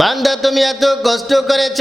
বান্দা, তুমি এত কষ্ট করেছ?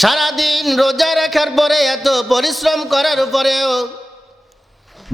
সারাদিন রোজা রাখার পরে এত পরিশ্রম করার পরেও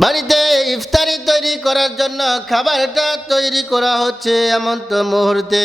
বাড়িতে ইফতারি তৈরি করার জন্য খাবারটা তৈরি করা হচ্ছে এমন তো মুহূর্তে।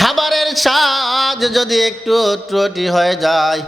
খাবারের স্বাদ যদি একটু ত্রুটি হয়ে যায়,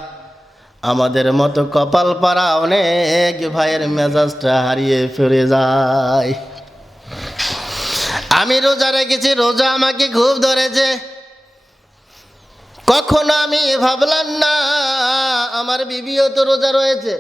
আমাদের মতো কপাল পাড়া অনেক ভাইয়ের মেজাজটা হারিয়ে ফিরে যায়। আমি রোজা রেখেছি, রোজা আমাকে খুব ধরেছে। কখনো আমি ভাবলাম না, আমার বিবিও তো রোজা রয়েছে।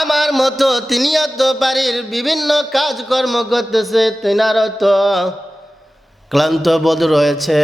আমার মতো তিনিও তো বাড়ির বিভিন্ন কাজকর্ম করতেছে, তেনারও তো ক্লান্ত বোধ রয়েছে।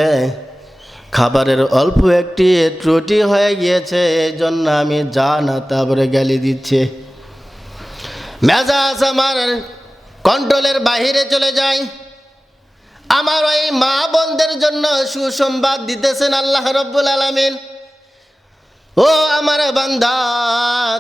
খাবারের অল্প একটি ত্রুটি হয়ে গিয়েছে এই জন্য আমি যা না তারপরে গালি দিচ্ছে। মেজাজ আমার কন্ট্রোলের বাহিরে চলে যায়। আমার ওই মা বোনদের জন্য সুসংবাদ দিতেছেন আল্লাহ রব্বুল আলমিন। ও আমার বান্দা,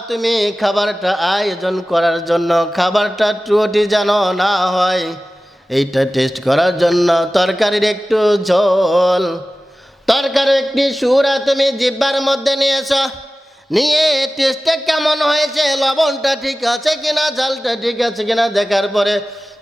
তুমি খাবারটা আয়োজন করার জন্য খাবারটা ত্রুটি যেন না হয়, এইটা টেস্ট করার জন্য তরকারির একটু ঝোল। তরকারির একটি সুরা তুমি জিব্বার মধ্যে নিয়েছ। নিয়ে টেস্টটা কেমন হয়েছে? লবণটা ঠিক আছে কিনা? ঝালটা ঠিক আছে কিনা? দেখার পরে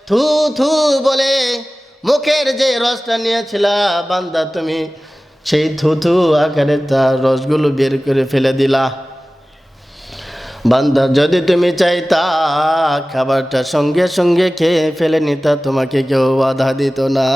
থু থু বলে মুখের যে রসটা নিয়েছিলা বান্দা তুমি, সেই থু থু আকারে তার রসগুলো বের করে ফেলে দিলা। বান্দা, যদি তুমি চাইতা খাবারটা সঙ্গে সঙ্গে খেয়ে ফেলে নিতা, তোমাকে কেউ বাধা দিত না।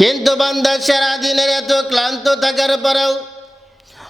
কিন্তু বান্দা সারা দিনের এত ক্লান্ত থাকার পরেও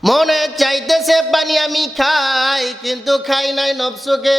মনে চাইতেছে পানি আমি খাই, কিন্তু খাই নাই নবসুকে।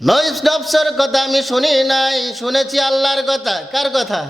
নইস নবসর কথা আমি শুনি নাই, শুনেছি আল্লাহর কথা। কার কথা?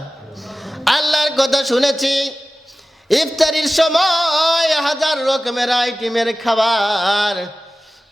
আল্লাহর কথা শুনেছি। ইফতারির সময় হাজার রকমের আইটেমের খাবার।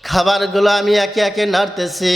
খাবারগুলো আমি একে একে নাড়তেছি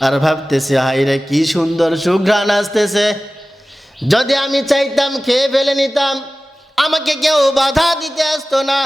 আর ভাবতেছি হাইরে কি সুন্দর সুঘ্রাণ আসতেছে। যদি আমি চাইতাম, খেয়ে ফেলে নিতাম। আমাকে কেউ বাধা দিতে আসতো না।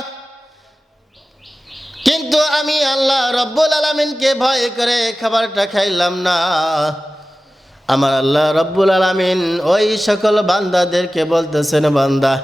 কিন্তু আমি আল্লাহ রব্বুল আলমিনকে ভয় করে খাবারটা খাইলাম না। আমার আল্লাহ রব্বুল আলমিন ওই সকল বান্দাদেরকে বলতেছেন, বান্দা,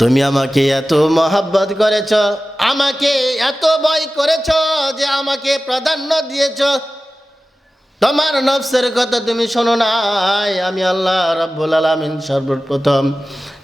তুমি আমাকে এত মহাব্বত করেছ, আমাকে এত ভয় করেছ যে আমাকে প্রাধান্য দিয়েছ। তোমার নফসের কথা তুমি শোনো নাই। আমি আল্লাহ রব্বুল আলমিন সর্বপ্রথম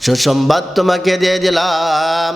সুসংবাদ তোমাকে দিয়ে দিলাম।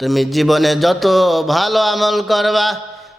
তুমি জীবনে যত ভালো আমল করবা,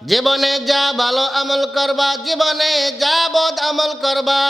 জীবনে যা ভালো আমল করবা, জীবনে যা বদ আমল করবা,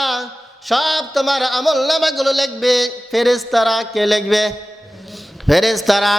সব তোমার আমল নামাগুলো লিখবে ফেরেস্তারা কে লিখবে? ফেরেস্তারা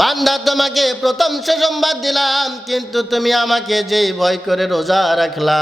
বান্দা তোমাকে প্রথম সুসংবাদ দিলাম, কিন্তু তুমি আমাকে যেই ভয় করে রোজা রাখলা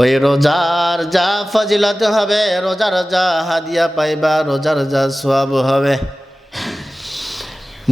ওই রোজার যা ফজিলত হবে, রোজার যা হাদিয়া পাইবা, রোজার যা সোয়াব হবে।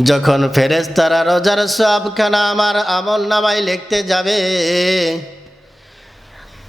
যখন ফেরেস্তারা রোজার সবখানা আমার আমল নামাই লিখতে যাবে,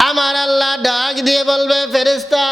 আমার আল্লাহ ডাক দিয়ে বলবে ফেরেস্তা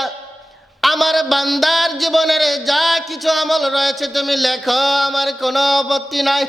আমার বান্দার জীবনের যা কিছু আমল রয়েছে তুমি লেখো, আমার কোনো আপত্তি নাই।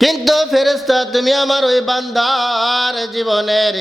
কিন্তু ফেরেস্তা তুমি আমার ওই বান্দার জীবনের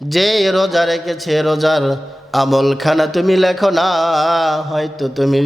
যে রোজা রেখেছে রোজার আমলখানা তুমি লেখো না, হয়তো তুমি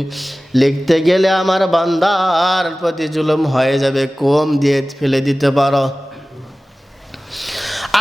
লিখতে গেলে আমার বান্দার প্রতি জুলুম হয়ে যাবে, কম দিয়ে ফেলে দিতে পারো।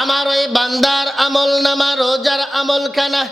আমার ওই বান্দার আমল নামা রোজার আমলখানা,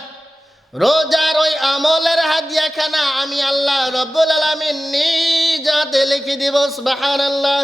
রোজার ওই আমলের হাদিয়াখানা আমি আল্লাহ রব্বুল আলমিন নিজ হাতে লিখে দিব আল্লাহ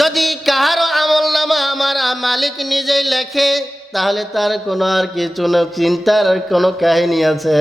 যদি কাহারও আমল নামা আমার মালিক নিজেই লেখে তাহলে তার কোনো আর কিছু না, চিন্তার কোনো কাহিনী আছে।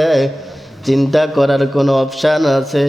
চিন্তা করার কোনো অপশান আছে,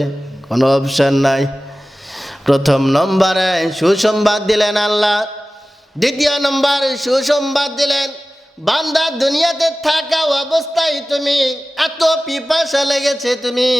কোনো অপশান নাই। প্রথম নম্বরে সুসংবাদ দিলেন আল্লাহ। দ্বিতীয় নম্বর সুসংবাদ দিলেন, বান্দা দুনিয়াতে থাকা অবস্থায় তুমি এত পিপাসা লেগেছে তুমি।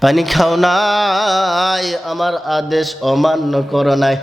পানি খাও নাই, আমার আদেশ অমান্য করো নাই।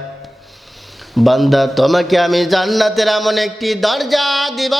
বান্দা, তোমাকে আমি জান্নাতের এমন একটি দরজা দিব।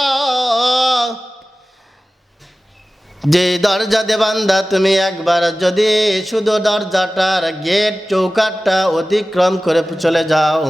যে দরজা দে বান্দা, তুমি একবার যদি শুধু দরজাটার গেট চৌকাটটা অতিক্রম করে চলে যাও।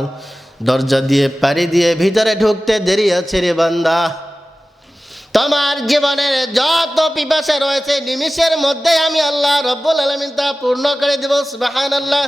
দরজা দিয়ে পাড়ি দিয়ে ভিতরে ঢুকতে দেরি আছে রে বান্দা। তোমার জীবনের যত পিপাসা রয়েছে, নিমিষের মধ্যে আমি আল্লাহ রব্বুল আলমিন তা পূর্ণ করে দেব সুবাহান আল্লাহ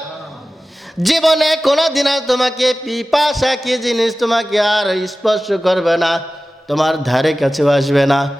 জীবনে কোনো দিন আর তোমাকে পিপাসা কি জিনিস তোমাকে আর স্পর্শ করবে না। তোমার ধারে কাছেও আসবে না।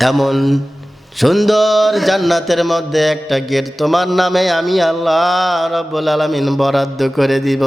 এমন সুন্দর জান্নাতের মধ্যে একটা গেট তোমার নামে আমি আল্লাহ রব্বুল আলমিন বরাদ্দ করে দিব।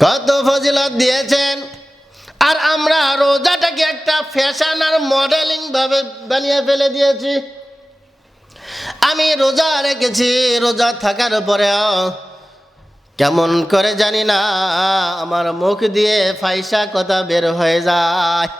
কত ফজিলত দিয়েছেন। আর আমরা রোজাটাকে একটা ফ্যাশন আর মডেলিং ভাবে বানিয়ে ফেলে দিয়েছি। আমি রোজা রেখেছি, রোজা থাকার পরেও কেমন করে জানি না, আমার মুখ দিয়ে ফাইসা কথা বের হয়ে যায়।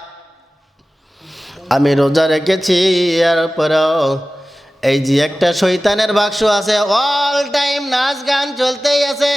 আমি রোজা রেখেছি এর পরেও এই যে একটা শৈতানের বাক্স আছে অল টাইম নাচ গান চলতেই আছে।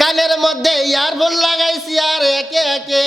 কানের মধ্যে ইয়ারফোন লাগাইছি আর একে একে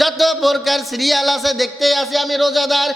যত প্রকার সিরিয়াল আছে দেখতেই আছি আমি রোজাদার।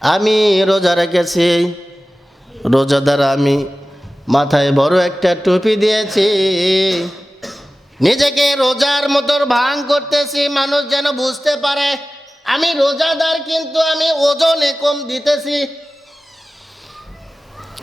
আমি রোজা রেখেছি রোজাদার আমি মাথায় বড় একটা টুপি দিয়েছি। নিজেকে রোজার মতোর ভাঙ করতেছি, মানুষ যেন বুঝতে পারে, আমি রোজাদার কিন্তু আমি ওজনে কম দিতেছি।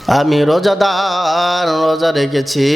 আমি রোজাদার, রোজা রেখেছি।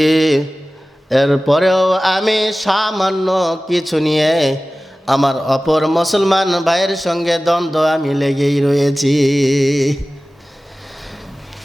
এরপরেও আমি সামান্য কিছু নিয়ে আমার অপর মুসলমান ভাইয়ের সঙ্গে দ্বন্দ্ব আমি লেগেই রয়েছি।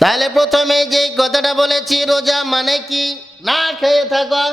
তাহলে প্রথমে যে কথাটা বলেছি, রোজা মানে কি? না খেয়ে থাকা।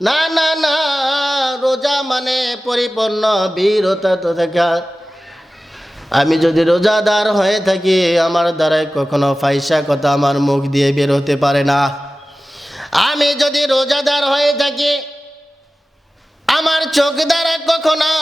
না না না, রোজা মানে পরিপূর্ণ বীরতা তো থাকা আমি যদি রোজাদার হয়ে থাকি, আমার দ্বারাই কখনো ফাইসা কথা আমার মুখ দিয়ে বের হতে পারে না। আমি যদি রোজাদার হয়ে থাকি আমার চোখ দ্বারা কখনো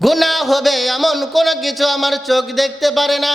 গুণা হবে এমন কোনো কিছু আমার চোখ দেখতে পারে না।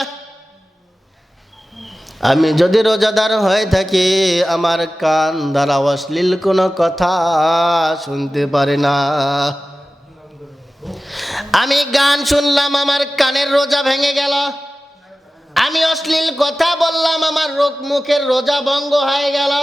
আমি যদি রোজাদার হয়ে থাকি, আমার কান দ্বারা অশ্লীল কোনো কথা শুনতে পারে না। আমি গান শুনলাম, আমার কানের রোজা ভেঙে গেল। আমি অশ্লীল কথা বললাম, আমার মুখের রোজা ভঙ্গ হয়ে গেল।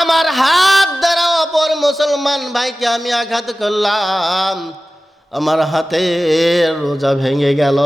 আমার হাত দ্বারা অপর মুসলমান ভাইকে আমি আঘাত করলাম। আমার হাতের রোজা ভেঙে গেল।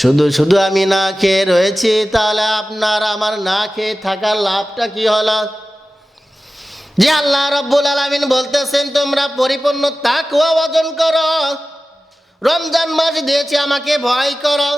শুধু শুধু আমি না খেয়ে রয়েছি, তাহলে আপনার আমার না খেয়ে থাকার লাভটা কি হলো? যে আল্লাহ রব্বুল আলমিন বলতেছেন, তোমরা পরিপূর্ণ তাকুয়া অর্জন করো। রমজান মাস দিয়েছি, আমাকে ভয় করো।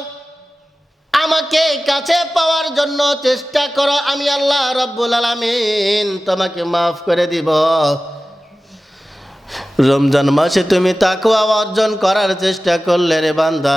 আমাকে কাছে পাওয়ার জন্য চেষ্টা করো, আমি আল্লাহ রব্বুল আলমিন তোমাকে মাফ করে দিব। রমজান মাসে তুমি তাকুয়া অর্জন করার চেষ্টা করলে রে বান্দা।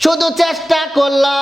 শুধু চেষ্টা করলা,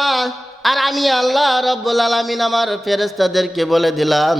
আর আমি আল্লাহ রব্বুল আলমিন আমার ফেরেস্তাদেরকে বলে দিলাম,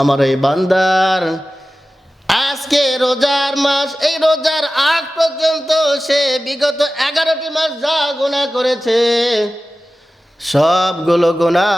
আমার এই বান্দার আজকে রোজার মাস, এই রোজার আগ পর্যন্ত সে বিগত এগারোটি মাস যা গুণা করেছে, সবগুলো গুণা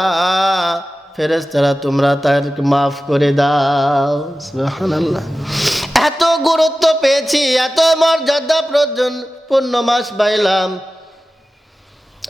ফেরেস্তারা তোমরা তার মাফ করে দাও। এত গুরুত্ব পেয়েছি, এত মর্যাদা প্রয়োজন, পূর্ণ মাস পাইলাম।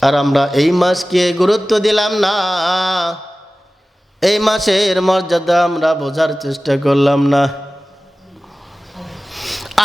আর আমরা এই মাসকে গুরুত্ব দিলাম না। এই মাসের মর্যাদা আমরা বোঝার চেষ্টা করলাম না।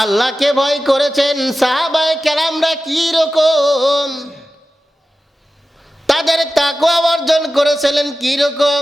আল্লাহকে ভয় করেছেন সাহাবায় কেরামরা কি রকম? তাদের তাকুয়া অর্জন করেছিলেন কি রকম?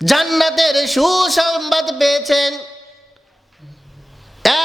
জান্নাতের সুসংবাদ পেয়েছেন।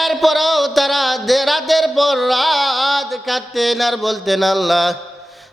এরপরও তারা রাতের পর রাত কাটতেন আর বলতেন, আল্লাহ,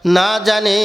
না জানি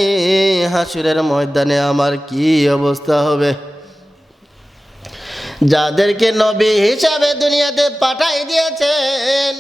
হাসুরের ময়দানে আমার কি অবস্থা হবে? যাদেরকে নবী হিসাবে দুনিয়াতে পাঠাই দিয়েছেন,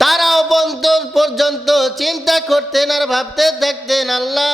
তারাও পর্যন্ত পর্যন্ত চিন্তা করতেন আর ভাবতে থাকতেন আল্লাহ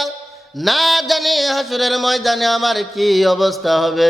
না জানি হাসুরের ময়দানে আমার কি অবস্থা হবে।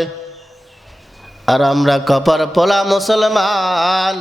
আর আমরা কপার পোলা মুসলমান,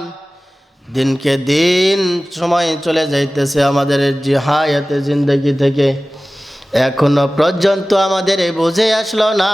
দিনকে দিন সময় চলে যাইতেছে আমাদের যে হায়াতে জিন্দগি থেকে। এখনও পর্যন্ত আমাদের বুঝে আসলো না।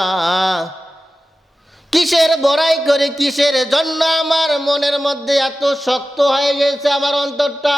কিসের বড়াই করে কিসের জন্য? আমার মনের মধ্যে এত শক্ত হয়ে গেছে আমার অন্তরটা।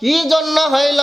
কি জন্য হইল?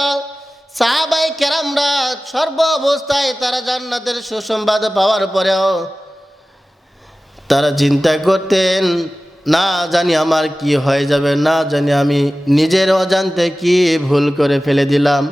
সাহাবাই কেরামরা সর্ব অবস্থায় তারা জান্নাতের সুসংবাদ পাওয়ার পরেও তারা চিন্তা করতেন, না জানি আমার কি হয়ে যাবে, না জানি আমি নিজের অজান্তে কি ভুল করে ফেলে দিলাম।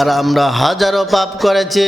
আর আমরা হাজারো পাপ করেছি,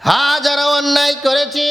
হাজারো অন্যায় করেছি।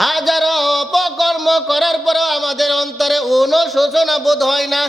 হাজারো অপকর্ম করার পরেও আমাদের অন্তরে অনুশোচনা বোধ হয় না।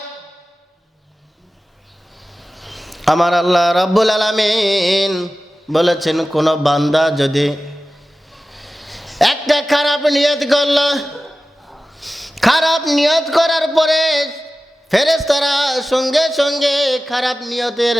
আমার আল্লাহ রব্বুল আলামিন বলেছেন, কোন বান্দা যদি একটা খারাপ নিয়ত করল, খারাপ নিয়ত করার পরে ফেরেশতারা সঙ্গে সঙ্গে খারাপ নিয়তের,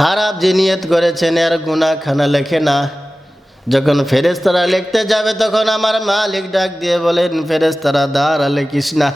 খারাপ যে নিয়ত করেছেন আর গুণা খানা লেখে না। যখন ফেরেশতারা লিখতে যাবে, তখন আমার মালিক ডাক দিয়ে বলেন, ফেরেশতারা দাঁড়া লেখিস না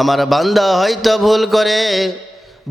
আমার বান্দা হয়তো ভুল করে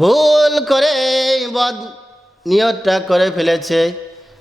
ভুল করে বদ নিয়তটা করে ফেলেছে।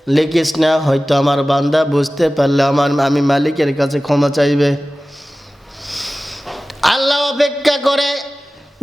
লিখিস না হয়তো আমার বান্দা বুঝতে পারলে আমার, আমি মালিকের কাছে ক্ষমা চাইবে। আল্লাহ অপেক্ষা করে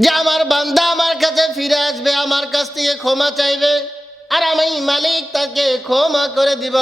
যে আমার বান্দা আমার কাছে ফিরে আসবে, আমার কাছ থেকে ক্ষমা চাইবে। আর আমি মালিক তাকে ক্ষমা করে দিব।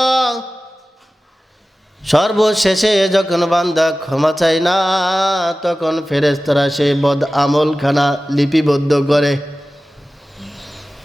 সর্বশেষে যখন বান্দা ক্ষমা চায় না, তখন ফেরেস্তরা সেই বদ আমলখানা লিপিবদ্ধ করে।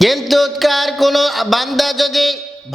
কিন্তু কার কোনো বান্দা যদি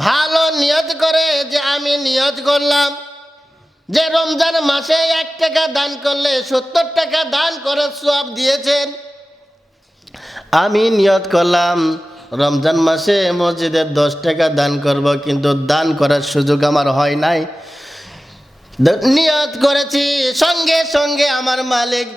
ভালো নিয়ত করে যে আমি নিয়ত করলাম, যে রমজান মাসে এক টাকা দান করলে সত্তর টাকা দান করার সব দিয়েছেন, আমি নিয়ত করলাম। রমজান মাসে মসজিদের দশ টাকা দান করব, কিন্তু দান করার সুযোগ আমার হয় নাই। নিয়ত করেছি, সঙ্গে সঙ্গে আমার মালিক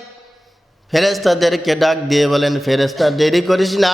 ফেরেস্তাদেরকে ডাক দিয়ে বলেন ফেরেস্তা দেরি করিস না,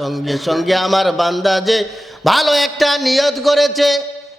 সঙ্গে সঙ্গে আমার বান্দা যে ভালো একটা নিয়ত করেছে,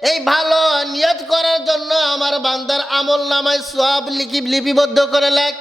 এই ভালো নিয়ত করার জন্য আমার বান্দার আমল নামায় সব লিপিবদ্ধ করে লেখ,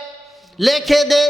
লেখে দে।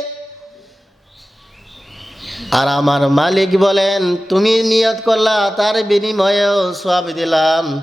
আর আমার মালিক বলেন, তুমি নিয়ত করলা, তার বিনিময়েও সব দিলাম।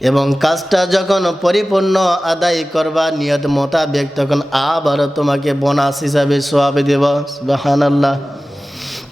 এবং কাজটা যখন পরিপূর্ণ আদায় করবা, নিয়ত মোতাবেক তখন আবারও তোমাকে বোনাস হিসাবে সোয়াব দেব। সুবাহান আল্লাহ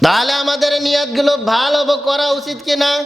তাহলে আমাদের নিয়তগুলো ভালো করা উচিত কিনা?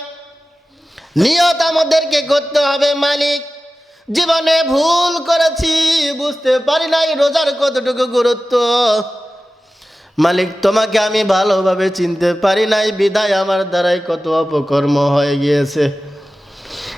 নিয়ত আমাদেরকে করতে হবে, মালিক। জীবনে ভুল করেছি, বুঝতে পারি নাই রোজার কতটুকু গুরুত্ব। মালিক, তোমাকে আমি ভালোভাবে চিনতে পারি নাই, বিদায় আমার দ্বারাই কত অপকর্ম হয়ে গিয়েছে।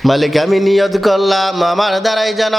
মালিক, আমি নিয়ত করলাম, আমার দ্বারাই যেন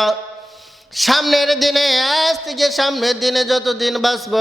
সামনের দিনে, আজ থেকে সামনের দিনে যতদিন বাঁচব,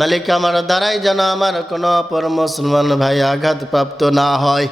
মালিক, আমার দ্বারাই যেন আমার কোনো অপর মুসলমান ভাই আঘাতপ্রাপ্ত না হয়।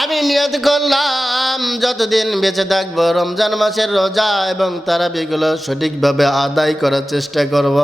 আমি নিয়ত করলাম, যতদিন বেঁচে থাকব, রমজান মাসের রোজা এবং তারা বিগুলো সঠিকভাবে আদায় করার চেষ্টা করব।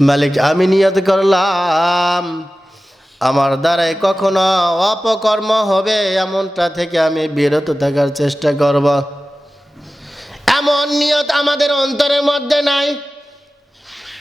মালিক, আমি নিয়ত করলাম। আমার দ্বারাই কখনো অপকর্ম হবে, এমনটা থেকে আমি বিরত থাকার চেষ্টা করব। এমন নিয়ত আমাদের অন্তরের মধ্যে নাই।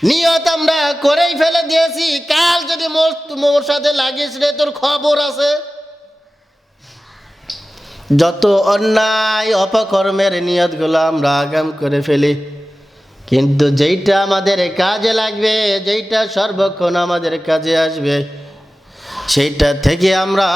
নিয়ত আমরা করেই ফেলে দিয়েছি। কাল যদি মোর সাথে লাগিস রে, তোর খবর আছে। যত অন্যায়, অপকর্মের নিয়তগুলো আমরা আগাম করে ফেলি। কিন্তু যেইটা আমাদের কাজে লাগবে, যেইটা সর্বক্ষণ আমাদের কাজে আসবে, সেইটা থেকে আমরা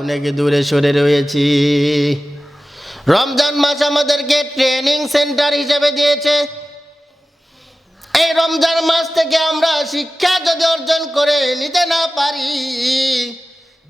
অনেক দূরে সরে রয়েছি। রমজান মাস আমাদেরকে ট্রেনিং সেন্টার হিসেবে দিয়েছে। এই রমজান মাস থেকে আমরা শিক্ষা যদি অর্জন করে নিতে না পারি,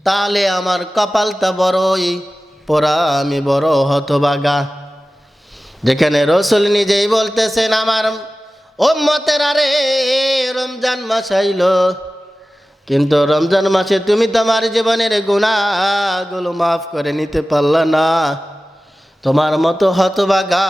তাহলে আমার কপালটা বড়ই পড়া আমি বড় হতবাগা। যেখানে রসুল নিজেই বলতেছেন, আমার ওম্মতের আরে রমজান মাস আইলো। কিন্তু রমজান মাসে তুমি তোমার জীবনের গুণাগুলো মাফ করে নিতে পারলা না। তোমার মতো হতবাগা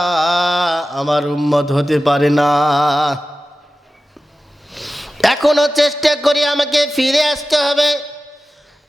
আমার উম্মত হতে পারে না। এখনও চেষ্টা করি আমাকে ফিরে আসতে হবে।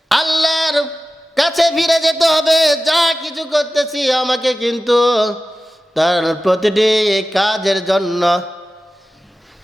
আল্লাহর কাছে ফিরে যেতে হবে। যা কিছু করতেছি আমাকে কিন্তু তার প্রতিটি কাজের জন্য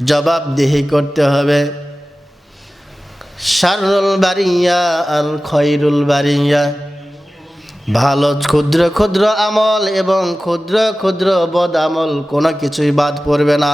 জবাবদিহি করতে হবে। সারুল বারিয়া আল খৈরুল বারিয়া। ভালো ক্ষুদ্র ক্ষুদ্র আমল এবং ক্ষুদ্র ক্ষুদ্র বদ আমল কোনো কিছুই বাদ পড়বে না।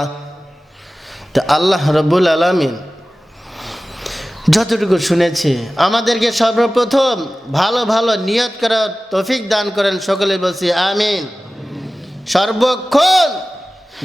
তো আল্লাহ রব্বুল আলমিন যতটুকু শুনেছি, আমাদেরকে সর্বপ্রথম ভালো ভালো নিয়ত করার তৌফিক দান করেন সকলে বলছি, আমিন। সর্বক্ষণ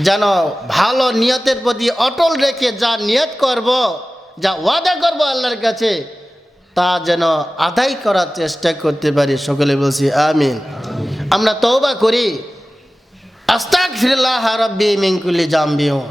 যেন ভালো নিয়তের প্রতি অটল রেখে যা নিয়ত করব, যা ওয়াদা করব আল্লাহর কাছে, তা যেন আদায় করার চেষ্টা করতে পারি। সকলে বলছি, আমিন। আমরা তওবা করি। আস্তাক রব্বি মিঙ্কুলি জাম্বিও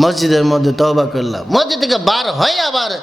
মসজিদের মধ্যে তওবা করলাম। মসজিদ থেকে বার হয়ে আবার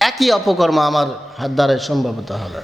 একই অপকর্ম আমার হাত দ্বারা সম্ভবত হলো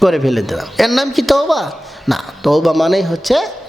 করে ফেলে দিলাম। এর নাম কি তওবা? না, তওবা মানেই হচ্ছে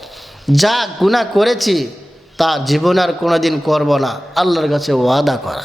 যা গুণা করেছি, তা জীবন আর কোনো দিন করব না। আল্লাহর কাছে ওয়াদা করা।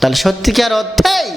তাহলে সত্যিকার অর্থেই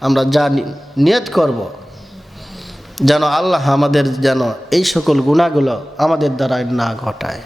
আমরা যা নিয়ত করব, যেন আল্লাহ আমাদের যেন এই সকল গুণাগুলো আমাদের দ্বারা না ঘটায়।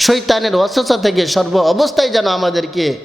শৈতানের অসচা থেকে সর্ব অবস্থায় যেন আমাদেরকে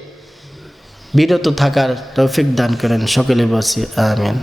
বিরত থাকার তৌফিক দান করেন। সকলে বসি, আমিন।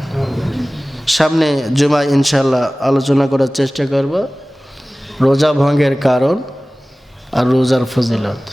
সামনে জুমা ইনশাল্লাহ আলোচনা করার চেষ্টা করব। রোজা ভঙ্গের কারণ আর রোজার ফজিলত।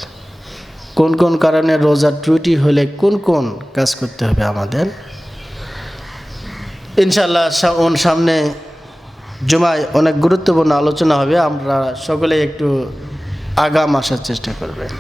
কোন কোন কারণে রোজার ত্রুটি হলে কোন কোন কাজ করতে হবে আমাদের? ইনশাল্লাহ ওন সামনে জুমায় অনেক গুরুত্বপূর্ণ আলোচনা হবে। আমরা সকলে একটু আগাম আসার চেষ্টা করবেন।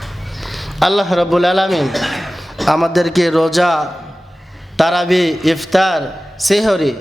আল্লাহ রব্বুল আলমিন আমাদেরকে রোজা, তারাবি, ইফতার, সেহরি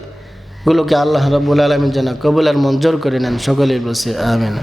গুলোকে আল্লাহ রবুল আলমিন যেন কবুল আর মঞ্জুর করে নেন সকলেই বসে আমিন।